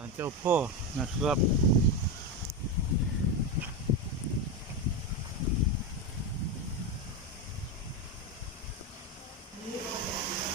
ารเจ้าพ่อนะครับ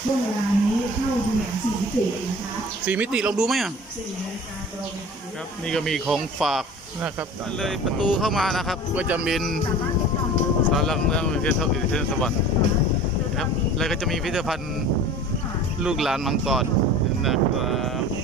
ช่วงเวลานี้เข้าถนนสีมิตินะคะสี่มิติลองดูไหมอะ สี่นาฬิกาตรงครับนี่ก็มีของฝากนะครับเลยประตูเข้ามานะครับก็จะเป็นสามารถติดต่อสารหลักเมืองเทศบาลเทศบาลครับแล้วก็จะมีพิพิธภัณฑ์ลูกหลานมังกรนะครับนาฬิกาต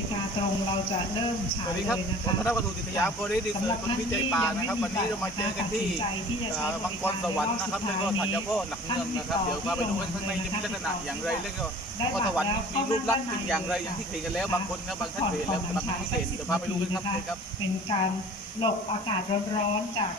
รงเราจะเริ่มฉายสวัสดีเลครับยนะผคะมพระวัตถุติยาโพธิดิษฐ์สำหรับคนท่านวิจัที่ยป่ายังนะไม่ครับมีวันนี้เรามาเจอกันที่ตัดสินใจที่จะใช้อ่าบมังริกการรสวรรค์นะครับแล้วก็ธัญโพธิ์หลักเมืองนะครับ เดี๋ยวพาไปดูกันข้างในจะมีลักษณะอย่างไรแล้วก็ว่าสวรรค์มีรูปลักษณ์เป็นอย่างไรอย่างที่เคยกันแล้วบางคนนะบางท่านเคยแล้วบางท่านไม่เคยเดี๋ยวพาไปดูกันครับเลยครับ เป็นการหลบอากาศร้อนๆจาก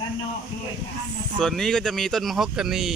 ด้านนอกด้วยค่ะนะคะส่วนนี้ก็จะมีต้นมะฮอกกานี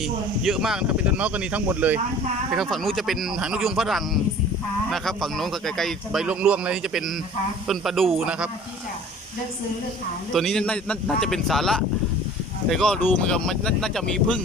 เยอะมากนะครับเป็นต้นมะฮอกกานีทั้งหมดเลยร้านค้าแต่ข้างฝั่งนู้นจะเป็นหางนกยุงฝรั่งมีสิ นค้านะครับ ฝั่งโน้นก็ใกล้ๆใบร่วงๆเลยนี่จะเป็นต้นประดูนะครับสามารถที่จะเลือกซื้อเลือกขายตัวนี้น่าน่าน่าจะเป็นสาระแต่ก็ดูเหมือนกับมันน่าน่าจะมีพึ่ง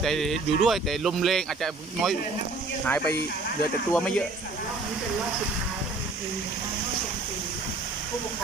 แต่อยู่ด้วยแต่ลมแรงอาจจะน้อยหายไปเหลือแต่ตัวไม่เยอะ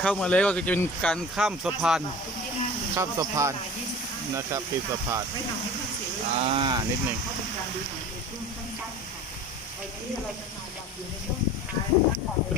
เข้ามาเลยก็จะเป็นการข้ามสะพาน ข้ามสะพานนะครับเป็นสะพานอ่านิดหนึ่ง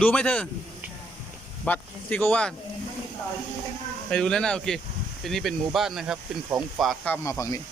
ดูไหมเธอ บัตรที่เขาว่าไปดูแล้วนะโอเคทีนี้เป็นหมู่บ้านนะครับ เป็นของฝากข้ามมาฝั่งนี้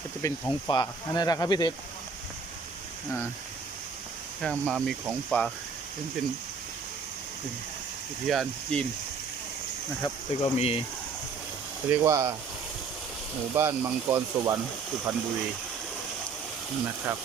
ก็จะเป็นของฝากอันนั้นนะครับพี่เทพอ่าข้ามมามีของฝากซึ่งเป็นเป็นอุทยานจีนนะครับแล้วก็มีเรียกว่า หมู่บ้านมังกรสวรรค์สุพรรณบุรีนะครับ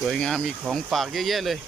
สวยงามมีของฝากเยอะแยะเลย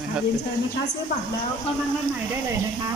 นะครับเรียนเชิญนะคะซื้อบัตรแล้วเข้านั่งด้านในได้เลยนะคะ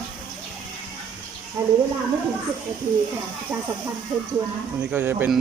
เหลือเวลาไม่ถึงสิบนาทีค่ะประชาสัมพันธ์เชิญชวนนะอันนี้ก็จะเป็น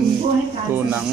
ดูหนัง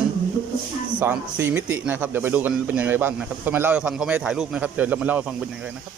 สามสี่มิตินะครับเดี๋ยวไปดูกันเป็นอย่างไรบ้างนะครับเขามาเล่าให้ฟังเขาไม่ให้ถ่ายรูปนะครับเดี๋ยวเรามาเล่าให้ฟังเป็นอย่างไรนะครับ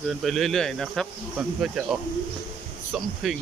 เดินไปเรื่อย ๆ นะครับมันก็จะออกสมพิง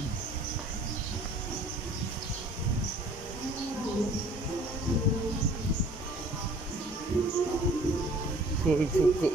ฟูฟุกุ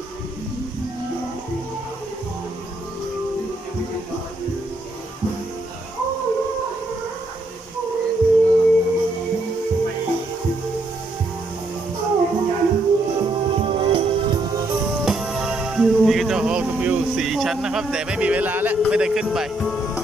นี่ก็จะฮอลล์วิวสีชั้นนะครับ แต่ไม่มีเวลาแล้ว ไม่ได้ขึ้นไป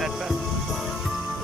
นะครับ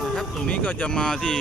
นะครับ ตรงนี้ก็จะมาที่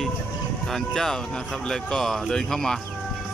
ศาลเจ้านะครับ แล้วก็เดินเข้ามา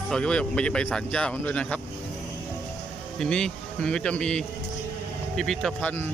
เราก็จะไปไปศาลเจ้าด้วยนะครับ ทีนี้มันก็จะมีพิพิธภัณฑ์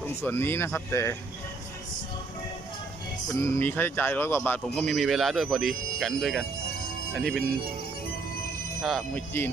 ตรงส่วนนี้นะครับ แต่มันมีค่าใช้จ่ายร้อยกว่าบาท ผมก็ไม่มีเวลาด้วยพอดีกันด้วยกัน อันนี้เป็นท่ามวยจีน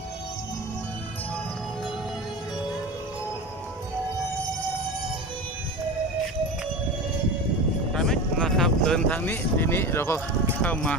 นะครับ เดินทางนี้ทีนี้เราก็เข้ามา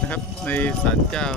นะครับในศาลเจ้า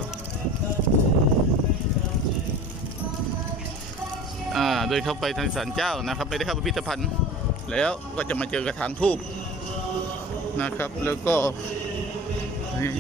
อ่าเดินเข้าไปทางศาลเจ้านะครับไม่ได้เข้าพิพิธภัณฑ์ แล้วก็จะมาเจอกระถางทูบนะครับ แล้วก็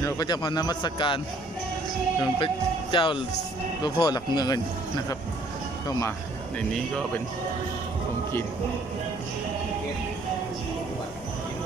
เราก็จะมานมัสการหลวงพระเจ้าหลวงพ่อหลักเมืองกันนะครับเข้ามาในนี้ก็เป็นของกิน น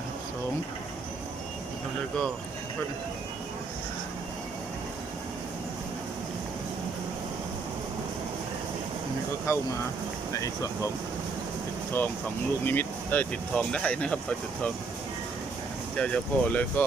ะครับสองนะครับแล้วก็เป็นนนี้ก็เข้ามาในส่วนของติดทองของลูกนิมิตเอ้ยติดทองได้นะครับไปติดทองเจ้าเจ้าพ่อแล้วก็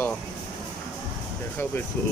จะเข้าไปสู่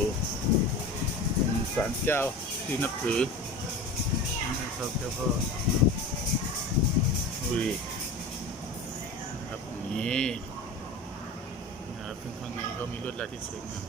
ศาลเจ้าที่นับถือนะครับเจ้าพ่อ บุรีครับนี่นะครับซึ่งข้างในก็มีลวดลายที่สวยงาม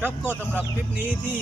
ครับก็สำหรับคลิปนี้ที่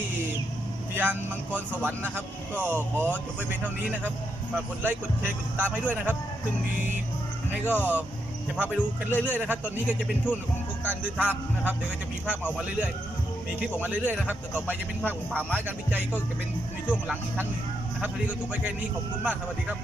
พยานมังกรสวรรค์นะครับ ก็ขอจบไปเป็นเท่านี้นะครับฝากกดไลค์กดแชร์กดติดตามให้ด้วยนะครับซึ่งมียังไงก็จะพาไปดูกันเรื่อยๆนะครับ ตอนนี้ก็จะเป็นช่วงของการเดินทางนะครับ เดี๋ยวก็จะมีภาพออกมาเรื่อยๆ มีคลิปออกมาเรื่อยๆนะครับแต่ต่อไปจะเป็นภาคของป่าไม้การวิจัยก็จะเป็นในช่วงหลังอีกครั้งหนึงนะครับทีนี้ก็จบไปแค่นี้ขอบคุณมากสวัสดีครับ